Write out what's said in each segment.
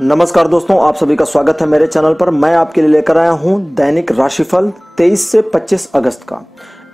नमस्कार दोस्तों, आप सभी का स्वागत है मेरे चैनल पर। मैं आपके लिए लेकर आया हूँ दैनिक राशिफल 23 से 25 अगस्त का।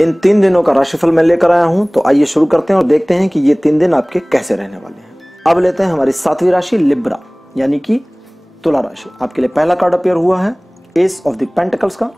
इन तीन दिनों का राशिफल मैं लेकर आया हूँ तो आइए शुरू करते हैं और देखते हैं कि ये तीन दिन आपके कैसे रहने वाले हैं। अब लेते हैं हमारी सातवीं राशि, लिब्रा, यानी कि तुला राशि। आपके लिए पहला कार्ड अपेयर हुआ है एस ऑफ़ द पेंटिकल्स का।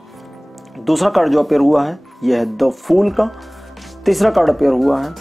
दूसरा कार्ड जो अपेयर हुआ है, यह है द फूल का। तीसरा कार्ड अपेयर हुआ है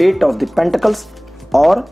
एट ऑफ़ द पेंटिकल्स और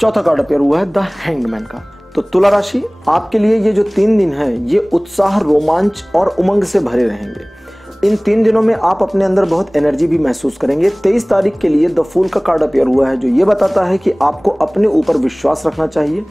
चौथा कार्ड अपेयर हुआ है द हैंगमैन का। तो तुला राशि, आपके लिए ये जो तीन दिन है, ये उत्साह, रोमांच और उमंग से भरे रहेंगे। इन तीन दिनों में आप अपने अंदर बहुत एनर्जी भी महसूस करेंगे। तेईस तारीख के लिए द फूल का कार्ड अपेयर हुआ है, जो ये बताता है कि आपको अपने ऊपर विश्वास रखना चाहिए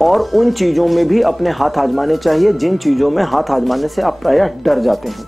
और उन चीज़ों में भी अपने हाथ आजमाने चाहिए, जिन चीज़ों में हाथ आजमाने से आप प्रायः डर जाते हैं।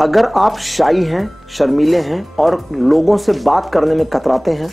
अगर आप शाई हैं, शर्मीले हैं और लोगों से बात करने में कतराते हैं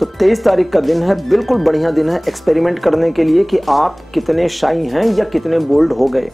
तो 23 तारीख का दिन है, बिल्कुल बढ़िया दिन है एक्सपेरिमेंट करने के लिए कि आप कितने शाई हैं या कितने बोल्ड हो गए।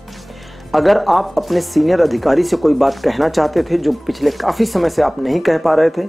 अगर आप अपने सीनियर अधिकारी से कोई बात कहना चाहते थे, जो पिछले काफ़ी समय से आप नहीं कह पा रहे थे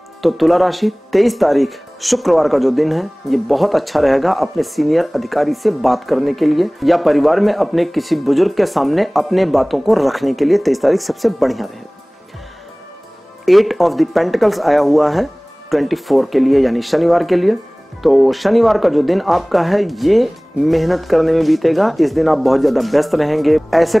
तो तुला राशि 23 तारीख, शुक्रवार का जो दिन है, ये बहुत अच्छा रहेगा अपने सीनियर अधिकारी से बात करने के लिए या परिवार में अपने किसी बुज़ुर्ग के सामने अपने बातों को रखने के लिए तेईस तारीख सबसे बढ़िया रहेगा। एट ऑफ़ द पेंटिकल्स आया हुआ है 24 के लिए यानी शनिवार के लिए। तो शनिवार का जो दिन आपका है, ये मेहनत करने में बीतेगा। इस दिन आप बहुत ज़्यादा व्यस्त रहेंगे। ऐसे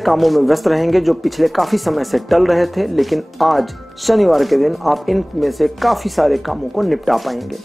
कामों में व्यस्त रहेंगे जो पिछले काफ़ी समय से टल रहे थे, लेकिन आज शनिवार के दिन आप इनमें से काफ़ी सारे कामों को निपटा पाएँगे।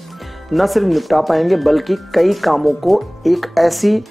न सिर्फ़ निपटा पाएँगे, बल्कि कई कामों को एक ऐसी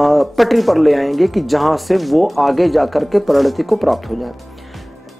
पटरी पर ले आएँगे कि जहाँ से वो आगे जाकर के परिणति को प्राप्त हो जाए।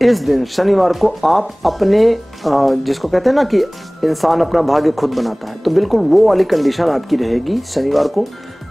इस दिन, शनिवार को आप अपने जिसको कहते हैं ना कि इंसान अपना भाग्य खुद बनाता है तो बिल्कुल वो वाली कंडीशन आपकी रहेगी शनिवार को।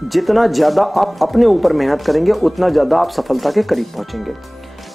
जितना ज़्यादा आप अपने ऊपर मेहनत करेंगे, उतना ज़्यादा आप सफलता के करीब पहुँचेंगे।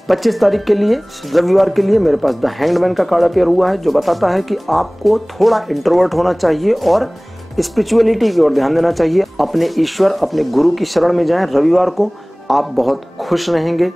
25 तारीख के लिए, रविवार के लिए मेरे पास द हैंडमैन का कार्ड अपेयर हुआ है, जो बताता है कि आपको थोड़ा इंट्रोवर्ट होना चाहिए और स्पिरिचुअलिटी की ओर ध्यान देना चाहिए। अपने ईश्वर, अपने गुरु की शरण में जाएँ। रविवार को आप बहुत खुश रहेंगे।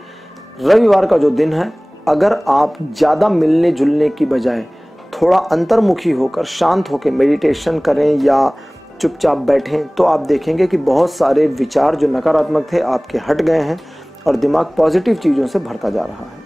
रविवार का जो दिन है अगर आप ज़्यादा मिलने जुलने की बजाय थोड़ा अंतर्मुखी होकर शांत होकर मेडिटेशन करें या चुपचाप बैठें तो आप देखेंगे कि बहुत सारे विचार जो नकारात्मक थे आपके हट गए हैं और दिमाग पॉजिटिव चीज़ों से भरता जा रहा है।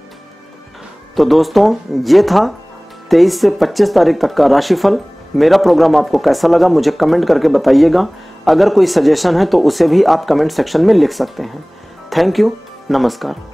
तो दोस्तों, ये था 23 से 25 तारीख तक का राशिफल। मेरा प्रोग्राम आपको कैसा लगा मुझे कमेंट करके बताइएगा। अगर कोई सजेशन है तो उसे भी आप कमेंट सेक्शन में लिख सकते हैं। थैंक यू नमस्कार।